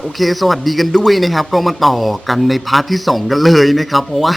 โอเค สวัสดีกันด้วยนะครับ ก็มาต่อกันในพาร์ทที่ 2 กันเลยนะครับ เพราะว่า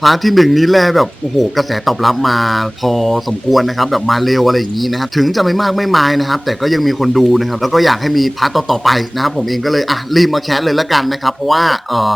พาร์ทที่ 1 นี้แลแบบโอ้โห กระแสตอบรับมาพอสมควรนะครับ แบบมาเร็วอะไรอย่างนี้นะครับ ถึงจะไม่มากไม่มายนะครับ แต่ก็ยังมีคนดูนะครับ แล้วก็อยากให้มีพาร์ทต่อๆไปนะครับ ผมเองก็เลยอะรีบมาแคสเลยละกันนะครับ เพราะว่าเอ่อ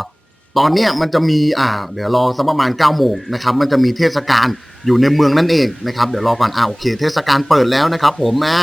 ตอนเนี้ยมันจะมีอ่าเดี๋ยวรอสักประมาณ9ก้าโมงนะครับ มันจะมีเทศกาลอยู่ในเมืองนั่นเองนะครับ เดี๋ยวรอก่อนอ่าโอเค เทศกาลเปิดแล้วนะครับ ผมอะ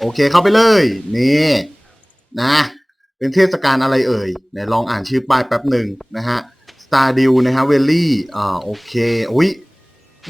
โอเคเข้าไปเลยนี่นะ เป็นเทศกาลอะไรเอ่ยไหนลองอ่านชื่อป้ายแป๊บหนึ่งนะฮะ Star d e w นะฮะเวลลี่อ่าโอเคอุ้ย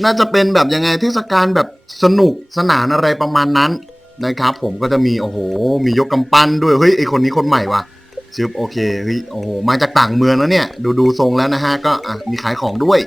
น่าจะเป็นแบบยังไงเทศกาลแบบสนุกสนานอะไรประมาณนั้นนะครับผมก็จะมีโอ้โห มียกกำปั้นด้วยเฮ้ยไอคนนี้คนใหม่ว่ะชื่อโอเคเฮ้ยโอ้โหมาจากต่างเมืองแล้วเนี่ย ดูดูทรงแล้วนะฮะก็อะมีขายของด้วย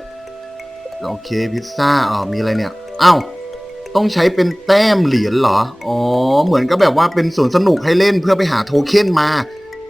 โอเคพิซซ่าอ่ามีอะไรเนี่ยอ้าวต้องใช้เป็นแต้มเหรียญเหรอ อ๋อ เหมือนก็แบบว่าเป็นสวนสนุกให้เล่นเพื่อไปหาโทเค็นมา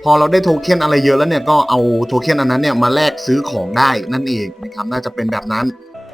พอเราได้โทเค็นอะไรเยอะแล้วเนี่ยก็เอาโทเค็นอันนั้นเนี่ยมาแลกซื้อของได้นั่นเองนะครับน่าจะเป็นแบบนั้น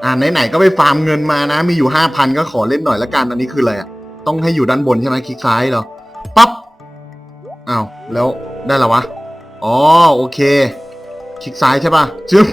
อ่าไหนๆก็ไปฟาร์มเงินมานะ มีอยู่ห้าพันก็ขอเล่นหน่อยละกันอันนี้คืออะไรอะต้องให้อยู่ด้านบนใช่ไหมคลิกซ้ายเหรอปั๊บอ้าวแล้วได้แล้ววะอ๋อโอเค คลิกซ้ายใช่ป่ะจึ๊บ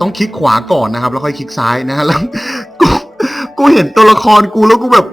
ต้องคลิกขวาก่อนนะครับ แล้วค่อยคลิกซ้ายนะฮะแล้วกูกูเห็นตัวละครกูแล้วกูแบบ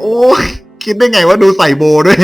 โอ้ยคิดได้ไงว่าดูใส่โบด้วย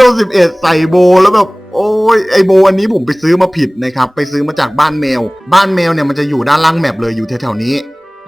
วลสิบเอ็ดใส่โบแล้วแบบโอ้ยไอโบอันนี้ผมไปซื้อมาผิดนะครับไปซื้อมาจากบ้านแมว บ้านแมวเนี่ยมันจะอยู่ด้านล่างแมปเลยอยู่แถวๆนี้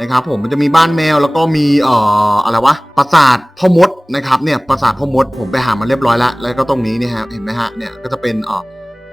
นะครับผมมันจะมีบ้านแมวแล้วก็มีเอ่ออะไรวะปราสาทพ่อมดนะครับเนี่ยปราสาทพ่อมดผมไปหามาเรียบร้อยแล้วแล้วก็ตรงนี้เนี่ยฮะเห็นไหมฮะเนี่ยก็จะเป็นเอ่อ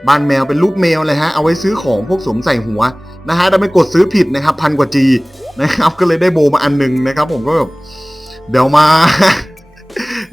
บ้านแมวเป็นรูปแมวเลยฮะเอาไว้ซื้อของพวกสวมใส่หัวนะฮะแต่ไม่กดซื้อผิดนะครับพันกว่าจีนะครับก็เลยได้โบมาอันหนึงนะครับ ผมก็แบบเดี๋ยวมา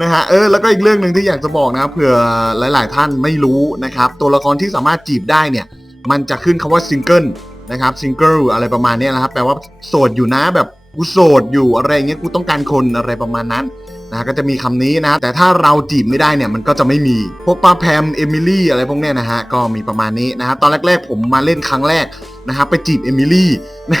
นะฮะเออแล้วก็อีกเรื่องหนึ่งที่อยากจะบอกนะครับเผื่อหลาย ๆ ท่านไม่รู้นะครับ ตัวละครที่สามารถจีบได้เนี่ย มันจะขึ้นคำว่าซิงเกิลนะครับซิงเกิลอะไรประมาณนี้นะครับแปลว่าโสดอยู่นะแบบกูโสดอยู่อะไรเงี้ยกูต้องการคนอะไรประมาณนั้น นะก็จะมีคำนี้นะ แต่ถ้าเราจีบไม่ได้เนี่ยมันก็จะไม่มี พวกป้าแพมเอมิลี่อะไรพวกเนี้ยนะฮะก็มีประมาณนี้นะฮะตอนแรก ๆ ผมมาเล่นครั้งแรกนะครับไปจีบเอมิลี่นะ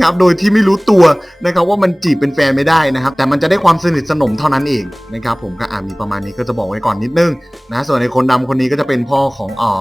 ครับโดยที่ไม่รู้ตัวนะครับว่ามันจีบเป็นแฟนไม่ได้นะครับแต่มันจะได้ความสนิทสนมเท่านั้นเองนะครับผมก็อ่ามีประมาณนี้ก็จะบอกไว้ก่อนนิดนึงนะส่วนในคนดำคนนี้ก็จะเป็นพ่อของอ่อ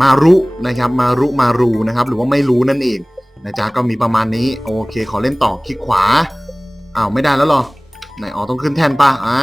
มารุนะครับมารุมารูนะครับหรือว่าไม่รู้นั่นเองนะจ๊ะก็มีประมาณนี้โอเค ขอเล่นต่อคลิกขวาอ้าวไม่ได้แล้วหรอ ไหนอ๋อต้องขึ้นแทนป่ะอ่า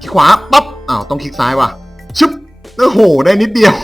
คลิกขวาปั๊บอ้าวต้องคลิกซ้ายว่ะชึบโอ้โหได้นิดเดียว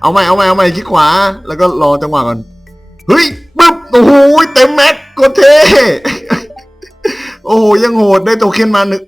เอาใหม่เอาใหม่เอาใหม่คลิกขวา แล้วก็รอจังหวะก่อนเฮ้ยปึ๊บโอ้โหเต็มแม็กกดเทโอ้โหยังโหดได้โทเค็นมาหนึ่ง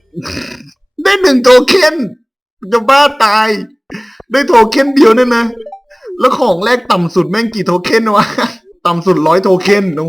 ได้หนึ่งโทเค็นจะบ้าตาย ได้โทเค็นเดียวเนี่ยนะแล้วของแรกต่ำสุดแม่งกี่โทเค็นวะต่ำสุดร้อยโทเค็นโอ้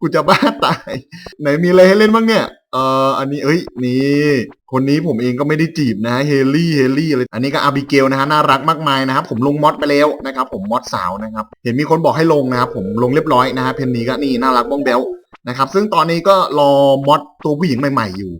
กูจะบ้าตาย ไหนมีอะไรให้เล่นบ้างเนี่ย เอ่อ อันนี้เอ้ย นี่ คนนี้ผมเองก็ไม่ได้จีบนะเฮลี่ เฮลี่อะไร อันนี้ก็อาบิเกลนะฮะ น่ารักมากมายนะครับ ผมลงมอดไปแล้วนะครับ ผมมอดสาวนะครับ เห็นมีคนบอกให้ลงนะครับ ผมลงเรียบร้อยนะฮะ เพนนี้ก็นี่น่ารักบ้องแบลนะครับซึ่งตอนนี้ก็รอมอดตัวผู้หญิงใหม่ ๆอยู่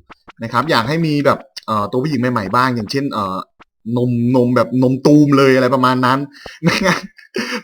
นะครับ อยากให้มีแบบเอ่อตัวผู้หญิงใหม่ๆบ้าง อย่างเช่นเอ่อนมนมแบบนมตูมเลยอะไรประมาณนั้นนะครับ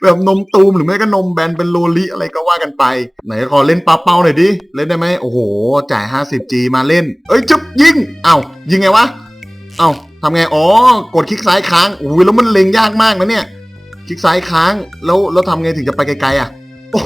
แบบนมตูมหรือไม่ก็นมแบนเป็นโลลิอะไรก็ว่ากันไป ไหนขอเล่นปลาเป้าหน่อยดิ เล่นได้ไหมโอ้โห จ่าย 50G มาเล่น เอ้ยจุ๊บยิงเอ้ายิงไงวะเอ้าทำไง อ๋อ กดคลิกซ้ายค้างโอ้ยแล้วมันเล็งยากมากนะเนี่ย คลิกซ้ายค้าง แล้วแล้วทำไงถึงจะไปไกลๆอะ โอ้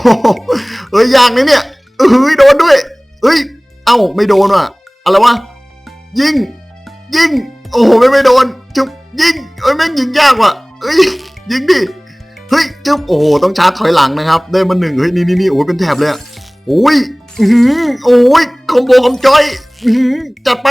เอ้ยยากนะเนี่ยเอ้ยโดนด้วยเอ้ย เอ้าไม่โดนว่ะ อะไรวะ ยิง ยิง โอ้โหไม่ไม่โดน จุ๊บยิง เอ้ยแม่งยิงยากว่ะ เอ้ยยิงดิ เฮ้ยจึ๊บโอ้โหต้องชาร์จถอยหลังนะครับ ได้มาหนึ่งเฮ้ยนี่นี่นี่โอ้ยเป็นแถบเลยอะโอ้ยอื้อหือโอ้ยคอมโบคอมจอยอื้อหือจัดไป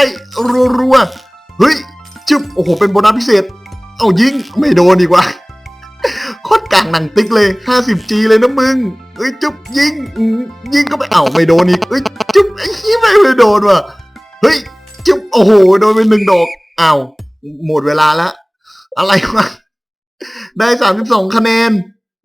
รัวๆเฮ้ยจึ๊บโอ้โหเป็นโบนัสพิเศษ เอายิงไม่โดนดีกว่าโคตรกลางหนังติ๊กเลย 50G เลยนะมึงเฮ้ยจุ๊บยิงยิงก็ไปเอ้าไม่โดนอีกเฮ้ยจุ๊บไอ้ขี้ไม่ไม่โดนว่ะเฮ้ยจุ๊บโอ้โหโดนไปหนึ่งดอกอ้าวหมดเวลาแล้วอะไรวะ ได้สามสิบสองคะแนน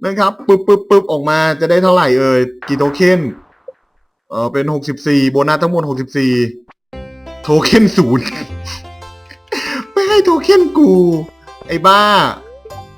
นะครับปึ๊บปึ๊บปึ๊บออกมาจะได้เท่าไหร่เอ่ยกี่โทเค็นเออเป็นหกสิบสี่โบนัสทั้งหมดหกสิบสี่โทเค็นศูนย์ไม่ให้โทเค็นกู ไอ้บ้า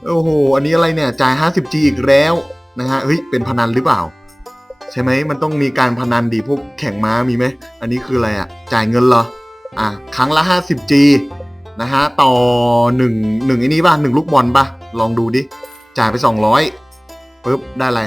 โอ้โห อันนี้อะไรเนี่ย จ่ายห้าสิบจีอีกแล้วนะฮะเฮ้ย เป็นพนันหรือเปล่า ใช่ไหมมันต้องมีการพนันดีพวกแข่งม้ามีไหม อันนี้คืออะไรอะจ่ายเงินเหรอ อะ ครั้งละห้าสิบจีนะฮะ ต่อหนึ่งหนึ่งไอ้นี้ป่ะหนึ่งลูกบอลป่ะ ลองดูดิ จ่ายไปสองร้อยปุ๊บ ได้อะไร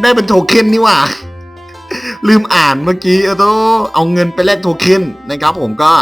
ได้เป็นโทเค็นนี่ว่า ลืมอ่านเมื่อกี้เออโตเอาเงินไปแลกโทเค็นนะครับ ผมก็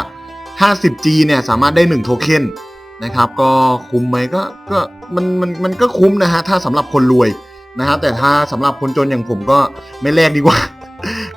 50G เนี่ย สามารถได้ 1 โทเค็นนะครับ ก็คุ้มไหมก็ก็มันมันมันก็คุ้มนะฮะ ถ้าสำหรับคนรวยนะฮะแต่ถ้าสำหรับคนจนอย่างผมก็ไม่แลกดีกว่า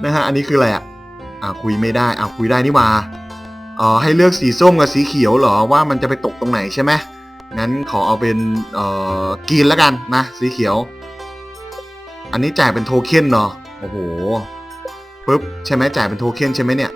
นะฮะอันนี้คืออะไรอะอ่าคุยไม่ได้อ่าคุยได้นี่ว่าอ่อให้เลือกสีส้มกับสีเขียวเหรอว่ามันจะไปตกตรงไหนใช่ไหม งั้นขอเอาเป็นเอ่อกรีนแล้วกันนะ สีเขียว อันนี้จ่ายเป็นโทเค็นเนาะโอ้โหปึ๊บใช่ไหมจ่ายเป็นโทเค็นใช่ไหมเนี่ย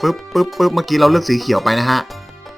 ปึ๊บปึ๊บปึ๊บเมื่อกี้เราเลือกสีเขียวไปนะฮะ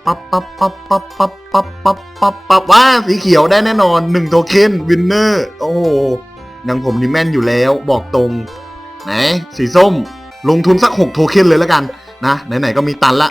ปั๊บปั๊บปั๊บปั๊บปั๊บปั๊บปั๊บปั๊บปั๊บว่าสีเขียวได้แน่นอนหนึ่งโทเค็นวินเนอร์โอ้โหนังผมนี่แม่นอยู่แล้วบอกตรงไหนสีส้ม ลงทุนสัก6โทเค็นเลยแล้วกันนะไหนๆก็มีตันละ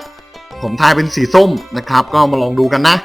ผมทายเป็นสีส้มนะครับ ก็มาลองดูกันนะ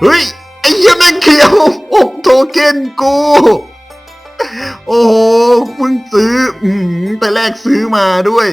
เฮ้ย ไอ้เหี้ยแม่งเขียว6โทเค็นกู โอ้โหเพิ่งซื้อ อืมแต่แรกซื้อมาด้วย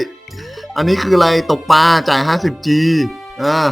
อันนี้คืออะไรตกปลาจ่าย 50G อ่า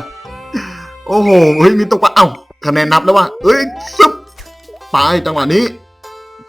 โอ้โหเฮ้ยมีตกปลาเอ้าคะแนนนับแล้วว่ะเอ้ยซึบไปจังหวะนี้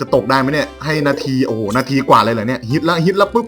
จะตกได้ไหมเนี่ย ให้นาทีโอ้โหนาทีกว่าเลยเหรอเนี่ยฮิตล้วฮิตล้วปุ๊บ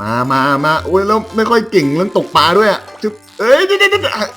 มามามาโอ้ยแล้วไม่ค่อยเก่งเรื่องตกปลาด้วยอะจึ๊บเอ้ยเดี๋ยว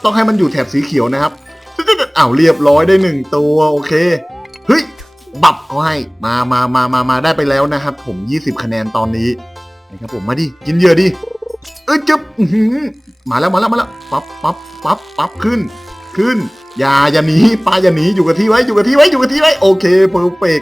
ต้องให้มันอยู่แถบสีเขียวนะครับ อ้าวเรียบร้อยได้หนึ่งตัวโอเคเฮ้ยบับเขาให้มามามามามาได้ไปแล้วนะครับ ผม 20 คะแนนตอนนี้นะครับผมมาดิกินเยื่อดิเอ้ยจึ๊บมาแล้วมาแล้วมาแล้วปั๊บปั๊บปั๊บปั๊บขึ้น ขึ้นอย่าอย่าหนีปลาอย่าหนีอยู่กับที่ไว้อยู่กับที่ไว้อยู่กับที่ไว้โอเคเพอร์เฟก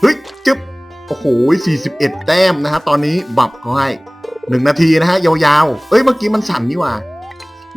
เฮ้ยจึ๊บโอ้โห41 แต้มนะครับตอนนี้บับเขาให้หนึ่งนาทีนะฮะยาวๆเอ้ยเมื่อกี้มันสั่นนี่ว่า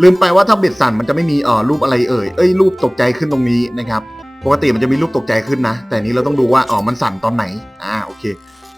ลืมไปว่าถ้าเบ็ดสั่นมันจะไม่มีเอ่อรูปอะไรเอ่ยเอ้ยรูปตกใจขึ้นตรงนี้นะครับปกติมันจะมีรูปตกใจขึ้นนะ แต่นี้เราต้องดูว่าอ๋อมันสั่นตอนไหนอ่าโอเค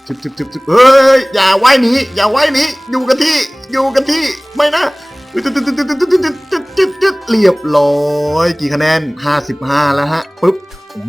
ชึบชึบชึบชึบเฮ้ยอย่าไหวหนีอย่าไหวหนีอยู่กันที่อยู่กันที่ไม่นะเรียบร้อยกี่คะแนน 55 แล้วฮะปึ๊บ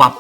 บับ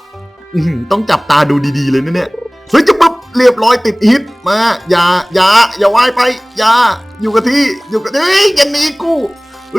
ต้องจับตาดูดีๆเลยนะเนี่ยเฮ้ยจะปึ๊บเรียบร้อยติดฮิตมาอย่าอย่าอย่าว่ายไปอย่าอยู่กับที่อยู่กับเฮ้ยย่านีกู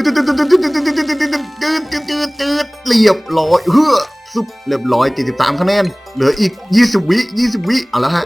ตืดตืดตืดตืดตืดตืดตืดตืดตืดตืดตืดตืดตืดเรียบร้อยเฮ้อซุปเรียบร้อย 73 คะแนน เหลืออีก 20 วิ 20 วิ เอาละฮะ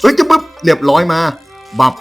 เฮ้ยจะปุ๊บ เรียบร้อยมา บับ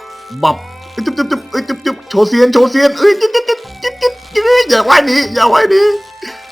บับเอ้ยจุ๊บจุ๊บจุ๊บเอ้ยจุ๊บจุ๊บโชว์เซียน โชว์เซียนเอ้ยจุ๊บจุ๊บจุ๊บจุ๊บจุ๊บจุ๊บอย่าว่ายหนีอย่าว่ายหนี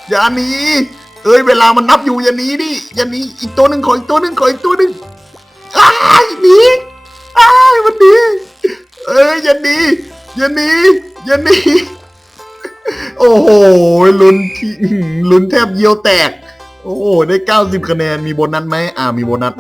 อย่าหนีเอ้ย เวลามันนับอยู่อย่าหนีดิ อย่าหนี อีกตัวหนึ่งขออีกตัวหนึ่งขออีกตัวหนึ่งอ้ายหนีอ้ายมันหนีเอ้ยอย่าหนีอย่าหนีอย่าหนี โอ้โหลุ้นที่ลุ้นแทบเยี่ยวแตก โอ้โห ได้ 90 คะแนน มีโบนัสไหมอ่า มีโบนัส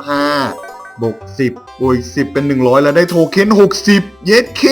5บวก10โอ้ย10 เป็น 100 แล้วได้โทเค็น60 เย็ดเค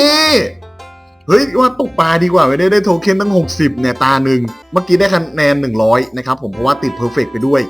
เฮ้ย ว่าตกปลาดีกว่าไม่ได้ได้โทเค็นตั้ง 60 เนี่ย ตาหนึ่ง เมื่อกี้ได้คะแนน 100 นะครับผม เพราะว่าติดเพอร์เฟกไปด้วย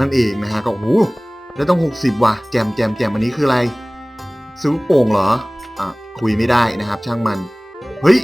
นั่นเองนะฮะ ก็โอ้โหแล้ต้อง 60 ว่ะ แจมแจมแจมอันนี้คืออะไร ซื้อโป่งเหรอ อะ คุยไม่ได้นะครับ ช่างมัน เฮ้ย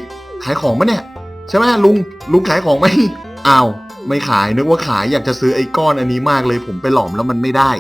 ขายของมะเนี่ย ใช่ไหมลุงลุงขายของไหมอ้าวไม่ขายนึกว่าขายอยากจะซื้อไอ้ก้อนอันนี้มากเลย ผมไปหลอมแล้วมันไม่ได้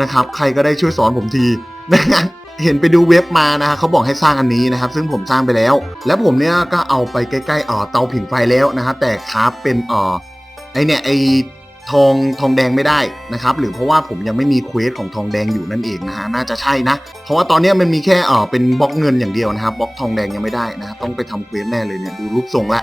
นะครับ ใครก็ได้ช่วยสอนผมทีนะฮะเห็นไปดูเว็บมานะฮะเขาบอกให้สร้างอันนี้นะครับ ซึ่งผมสร้างไปแล้ว แล้วผมเนี่ยก็เอาไปใกล้ๆเอ่อเตาผิงไฟแล้วนะครับแต่คราบเป็นเอ่อไอเนี่ยไอ ทองทองแดงไม่ได้นะครับ หรือเพราะว่าผมยังไม่มีเควสของทองแดงอยู่นั่นเองนะฮะน่าจะใช่นะ เพราะว่าตอนนี้มันมีแค่เออเป็นบล็อกเงินอย่างเดียวนะครับบล็อกทองแดงยังไม่ได้นะครับต้องไปทำเควสแน่เลยเนี่ยดูรูปทรงละ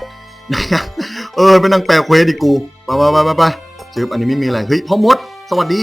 เออไปนั่งแปลเควสดิกูไปไปไปไปไปจึบอันนี้ไม่มีอะไรเฮ้ยพ่อมด สวัสดี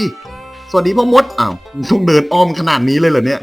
สวัสดีพ่อมดอ้าวต้องเดินอ้อมขนาดนี้เลยเหรอเนี่ย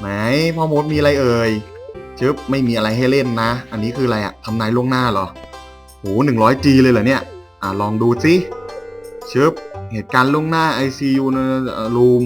ไหนพ่อมดมีอะไรเอ่ยจึบไม่มีอะไรให้เล่นนะ อันนี้คืออะไรอะทำนายล่วงหน้าเหรอโหหนึ่งร้อยจีเลยเหรอเนี่ยอ่าลองดูสิ ชึบเหตุการณ์ล่วงหน้า ICU นะรูม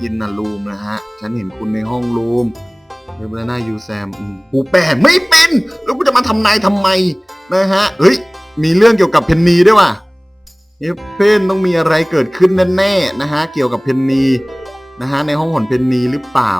อินนะรูมนะฮะ ฉันเห็นคุณในห้องรูมเรียบร้อยหน้ายูแซมกูแปลไม่เป็น แล้วกูจะมาทำนายทำไมนะฮะ เฮ้ย มีเรื่องเกี่ยวกับเพนนีด้วยว่ะเอฟเพนต้องมีอะไรเกิดขึ้นแน่ๆนะฮะ เกี่ยวกับเพนนีนะฮะในห้องหอนเพนนีหรือเปล่า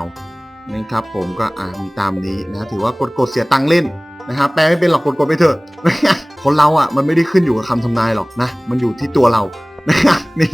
นะครับผมก็อ่ามีตามนี้นะฮะถือว่ากดกดเสียตังค์เล่น นะครับแปลไม่เป็นหรอกกดกดไปเถอะคนเราอะมันไม่ได้ขึ้นอยู่กับคำทำนายหรอกนะ มันอยู่ที่ตัวเรานะครับนี่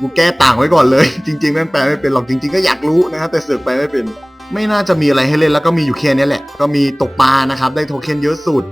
กูแก้ต่างไว้ก่อนเลย จริงๆแม่งแปลไม่เป็นหรอกจริง ๆ ก็อยากรู้นะครับแต่เสือกแปลไม่เป็น ไม่น่าจะมีอะไรให้เล่นแล้วก็มีอยู่แค่นี้แหละ ก็มีตกปลานะครับ ได้โทเค็นเยอะสุด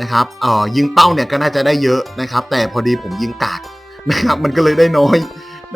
นะครับเอ่อยิงเป้าเนี่ยก็น่าจะได้เยอะนะครับ แต่พอดีผมยิงกาดนะครับ มันก็เลยได้น้อย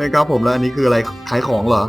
นะครับ ผมแล้วอันนี้คืออะไรขายของเหรอ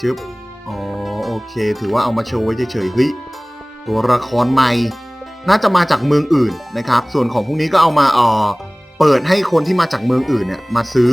ชึบอ๋อโอเค ถือว่าเอามาโชว์ไว้เฉยๆเฮ้ย ตัวละครใหม่ น่าจะมาจากเมืองอื่นนะครับ ส่วนของพวกนี้ก็เอามาเอ่อเปิดให้คนที่มาจากเมืองอื่นเนี่ยมาซื้อ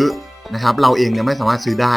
นะครับ เราเองเนี่ยไม่สามารถซื้อได้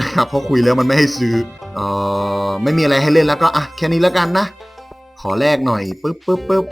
นะครับเพราะคุยแล้วมันไม่ให้ซื้อเอ่อไม่มีอะไรให้เล่นแล้วก็อะแค่นี้แล้วกันนะ ขอแลกหน่อยปึ๊บปึ๊บปึ๊บ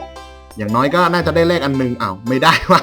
อย่างน้อยก็น่าจะได้แลกอันหนึงอ้าวไม่ได้วะ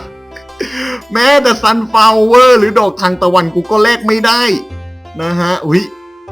แม้แต่ซันฟลาวเวอร์หรือดอกทางตะวันกูก็แลกไม่ได้นะฮะอุ้ย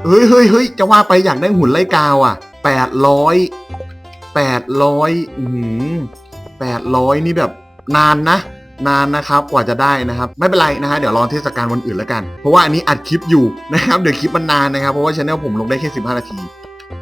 เฮ้ยเฮ้ยเฮ้ยจะว่าไปอยากได้หุ่นไล่กาวอะแปดร้อย แปดร้อยอืมแปดร้อยนี่แบบนานนะ นานนะครับกว่าจะได้นะครับ ไม่เป็นไรนะฮะเดี๋ยวรอเทศกาลวันอื่นแล้วกัน เพราะว่าอันนี้อัดคลิปอยู่นะครับเดี๋ยวคลิปมันนานนะครับ เพราะว่าช anel ผมลงได้แค่ 15 นาที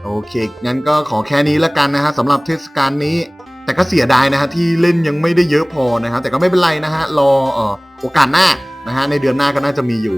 โอเคงั้นก็ขอแค่นี้แล้วกันนะฮะสำหรับเทศกาลนี้ แต่ก็เสียดายนะฮะที่เล่นยังไม่ได้เยอะพอนะครับ แต่ก็ไม่เป็นไรนะฮะรอเอ่อโอกาสหน้านะฮะในเดือนหน้าก็น่าจะมีอยู่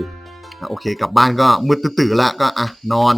โอเค กลับบ้านก็มืดตื่นแล้วก็อะนอน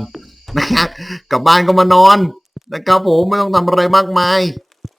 นะฮะกลับบ้านก็มานอน นะครับผมไม่ต้องทำอะไรมากมาย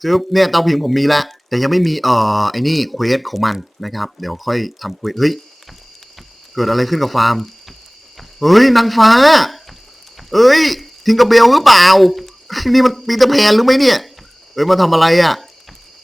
จึ๊บเนี่ยเตาผิงผมมีแล้วแต่ยังไม่มีเอ่อไอ้นี่เควสของมันนะครับ เดี๋ยวค่อยทำเควสเฮ้ยเกิดอะไรขึ้นกับฟาร์มเฮ้ยนางฟ้า เอ้ยทิงกระเบลหรือเปล่า นี่มันปีเตอร์แพนหรือไม่เนี่ยเฮ้ยมาทำอะไรอะ่ะ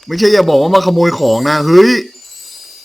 ไม่ใช่อย่าบอกว่ามาขโมยของนะเฮ้ย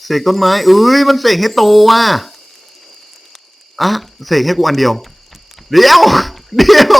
เสกต้นไม้เอ้ยมันเสกให้โตว่ะอะเสกให้กูอันเดียว เดี๋ยวเดี๋ยว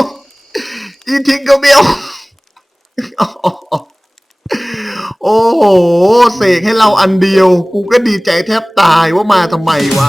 อีทิงกระเบลโอ้โห เสกให้เราอันเดียว กูก็ดีใจแทบตายว่ามาทำไมวะ